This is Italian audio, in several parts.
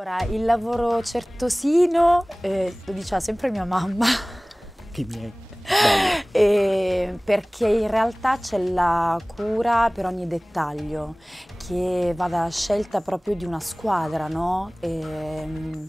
Allora, il lavoro certosino eh, lo diceva sempre mia mamma. Che miei. Eh, perché in realtà c'è la cura per ogni dettaglio, che va dalla scelta proprio di una squadra, no? Ehm,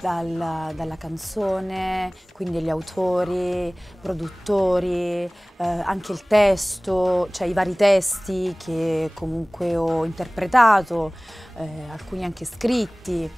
dal- dalla canzone, quindi gli autori, produttori, eh, anche il testo, cioè i vari testi che comunque ho interpretato, eh, alcuni anche scritti,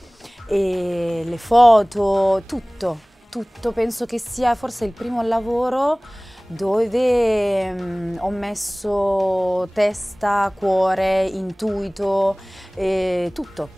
e le foto, tutto, tutto. Penso che sia forse il primo lavoro dove mm, ho messo testa, cuore, intuito, eh, tutto,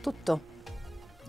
tutto.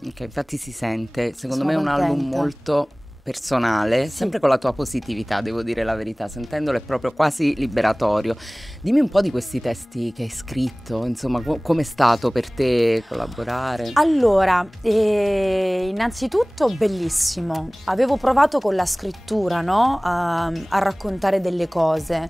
Ok, infatti si sente, secondo Sono me è un album contenta. molto personale, Sì. sempre con la tua positività, devo dire la verità, sentendolo è proprio quasi liberatorio. Dimmi un po' di questi testi che hai scritto, insomma, co- com'è stato per te collaborare? Allora, eh, innanzitutto bellissimo. Avevo provato con la scrittura, no? A, a raccontare delle cose.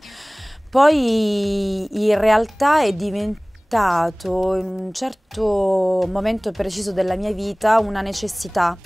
Poi in realtà è diventato in un certo momento preciso della mia vita una necessità.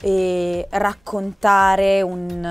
Eh, raccontare un,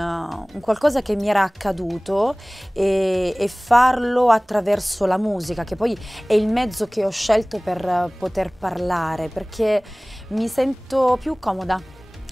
un qualcosa che mi era accaduto e, e farlo attraverso la musica, che poi è il mezzo che ho scelto per poter parlare, perché mi sento più comoda.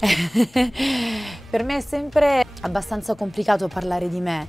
per me è sempre abbastanza complicato parlare di me.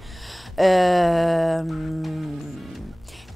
Ehm,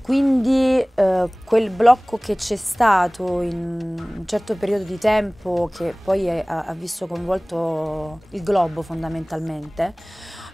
quindi eh, quel blocco che c'è stato in un certo periodo di tempo, che poi è- ha, visto coinvolto il globo fondamentalmente,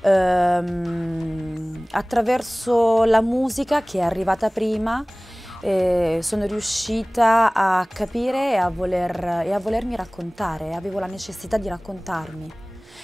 ehm, attraverso la musica che è arrivata prima, eh, sono riuscita a capire e a, voler- e a volermi raccontare, avevo la necessità di raccontarmi,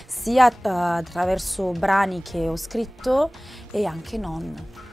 sia eh, attraverso brani che ho scritto e anche non.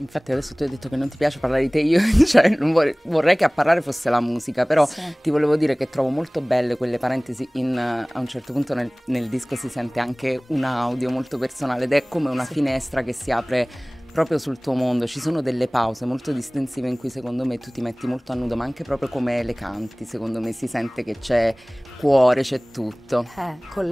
Infatti adesso tu hai detto che non ti piace parlare di te, io cioè, non vorrei, vorrei che a parlare fosse la musica, però Sì. ti volevo dire che trovo molto belle quelle parentesi, in, a un certo punto nel, nel disco si sente anche un audio molto personale ed è come una Sì. finestra che si apre proprio sul tuo mondo, ci sono delle pause molto distensive in cui secondo me tu ti metti molto a nudo, ma anche proprio come le canti, secondo me si sente che c'è cuore, c'è tutto. Eh, con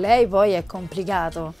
lei poi è complicato.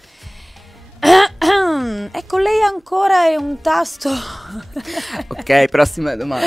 E con lei ancora è un tasto. Ok, prossima domanda.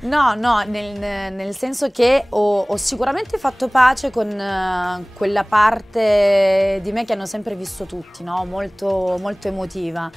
No, no, nel, nel senso che ho, ho sicuramente fatto pace con eh, quella parte di me che hanno sempre visto tutti, no? molto, molto emotiva.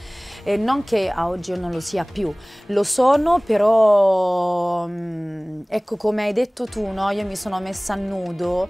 E non che a oggi io non lo sia più, lo sono, però mm, ecco come hai detto tu, no? io mi sono messa a nudo,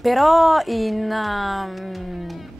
però in, ehm,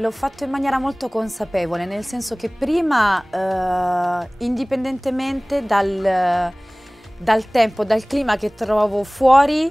L'ho fatto in maniera molto consapevole, nel senso che prima, eh, indipendentemente dal, dal tempo, dal clima che trovavo fuori,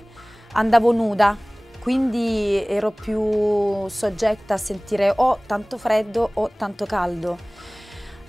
andavo nuda, quindi ero più soggetta a sentire o tanto freddo o tanto caldo.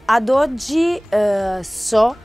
Ad oggi eh, so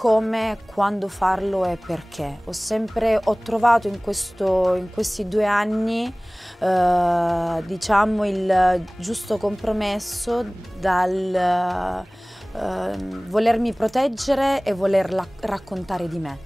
come, quando farlo e perché. Ho sempre, ho trovato in, questo, in questi due anni eh, diciamo il giusto compromesso dal eh, volermi proteggere e voler raccontare di me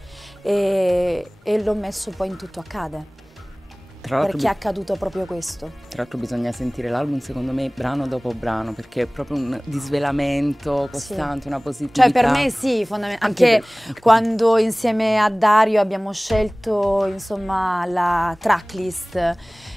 e, e l'ho messo poi in tutto accade perché è accaduto proprio questo. Tra l'altro bisogna sentire l'album secondo me brano dopo brano perché è proprio un disvelamento costante, una positività. cioè per me sì fondamentalmente Anche anche, quando insieme a Dario abbiamo scelto insomma la tracklist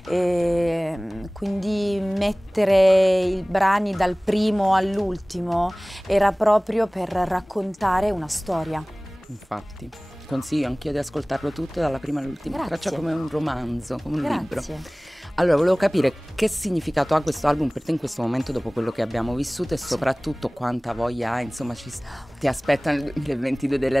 e quindi mettere i brani dal primo all'ultimo era proprio per raccontare una storia. Infatti, consiglio anch'io di ascoltarlo tutto dalla prima all'ultima Grazie. traccia come un romanzo, come un libro. grazie Allora, volevo capire che significato ha questo album per te in questo momento dopo quello che abbiamo vissuto e soprattutto quanta voglia ha, insomma, ci, ti aspetta nel 2022 delle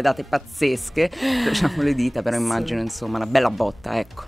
date pazzesche, facciamo le dita, però Sì. immagino insomma una bella botta, ecco.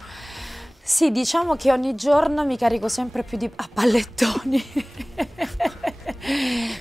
Sì, diciamo che ogni giorno mi carico sempre più di a pallettoni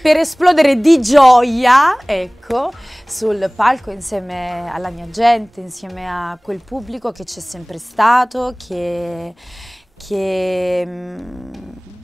per esplodere di gioia, ecco, sul palco insieme alla mia gente, insieme a quel pubblico che c'è sempre stato, che, che mm,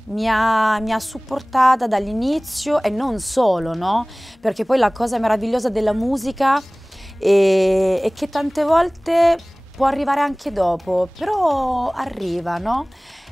mi, ha, mi ha supportata dall'inizio e non solo, no? Perché poi la cosa meravigliosa della musica è, è che tante volte può arrivare anche dopo, però arriva, no?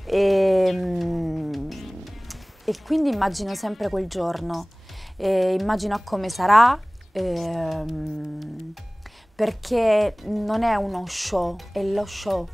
E, mm, e quindi immagino sempre quel giorno, e immagino come sarà, ehm, perché non è uno show, è lo show.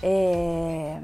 E,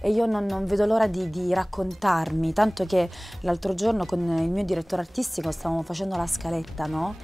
e io non, non, vedo l'ora di, di, raccontarmi, tanto che l'altro giorno con il mio direttore artistico stavamo facendo la scaletta, no?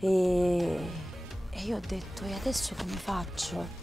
E, e io ho detto, e adesso come faccio?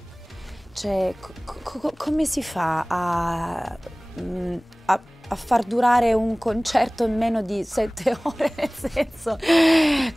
Cioè, co co come si fa a, mm, a, a, far durare un concerto in meno di sette ore? Nel senso,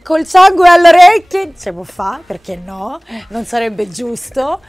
col sangue alle orecchie, si può fare, perché no? Non sarebbe giusto.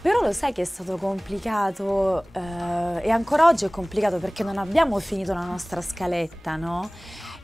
Però lo sai che è stato complicato eh, e ancora oggi è complicato perché non abbiamo finito la nostra scaletta, no?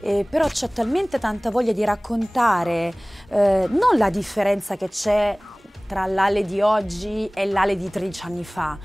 Eh, però c'ho talmente tanta voglia di raccontare eh, non la differenza che c'è tra l'Ale di oggi e l'Ale di 13 anni fa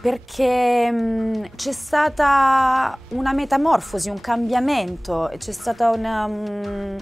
perché mm, c'è stata una metamorfosi, un cambiamento, c'è stata una, um,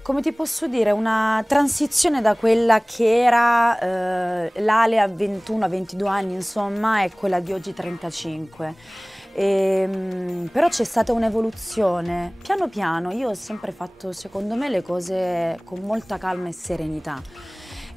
come ti posso dire, una transizione da quella che era eh, l'Ale a 21, 22 anni insomma e quella di oggi 35. E, um, però c'è stata un'evoluzione, piano piano, io ho sempre fatto secondo me le cose con molta calma e serenità.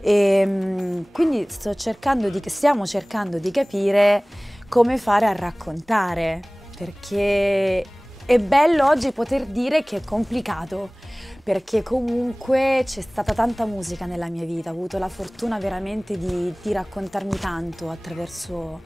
E, ehm, quindi cercando di, stiamo cercando di capire come fare a raccontare, perché è bello oggi poter dire che è complicato, perché comunque c'è stata tanta musica nella mia vita, ho avuto la fortuna veramente di, di raccontarmi tanto attraverso,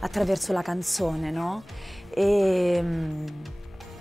attraverso, la canzone, no? E, ehm,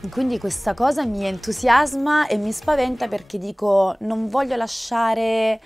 quindi questa cosa mi entusiasma e mi spaventa perché dico non voglio lasciare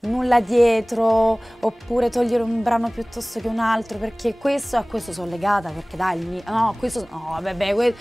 nulla dietro oppure togliere un brano piuttosto che un altro perché questo a questo sono legata perché dai il mio no questo no vabbè que...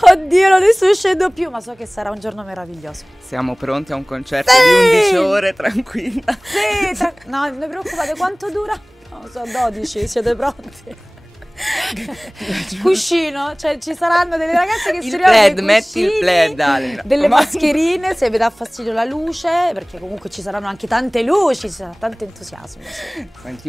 oddio non ne sto uscendo più ma so che sarà un giorno meraviglioso siamo pronti a un concerto sì! di 11 ore tranquilla sì tra... no non vi preoccupate quanto dura? no so 12 siete pronti? cuscino, cioè ci saranno delle ragazze che il si plaid, metti il plaid, Ale. delle mascherine se vi dà fastidio la luce, perché comunque ci saranno anche tante luci, ci sarà tanto entusiasmo. Sì. Senti,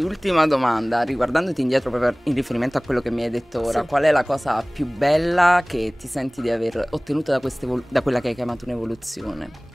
ultima domanda, riguardandoti indietro proprio in riferimento a quello che mi hai detto ora, sì. qual è la cosa più bella che ti senti di aver ottenuto da, da quella che hai chiamato un'evoluzione?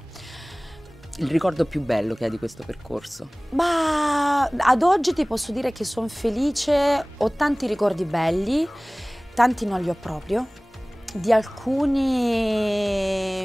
il ricordo più bello che hai di questo percorso? Ma ad oggi ti posso dire che sono felice, ho tanti ricordi belli, tanti non li ho proprio. Di alcuni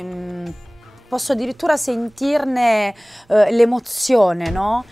mm, posso addirittura sentirne eh, l'emozione, no?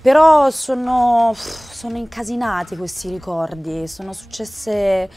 Però sono, sono incasinati questi ricordi, sono successe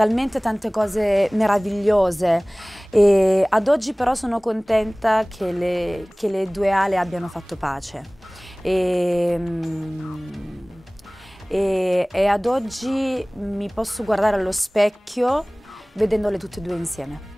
talmente tante cose meravigliose e ad oggi però sono contenta che le, che le due ale abbiano fatto pace e, e, e ad oggi mi posso guardare allo specchio vedendole tutte e due insieme.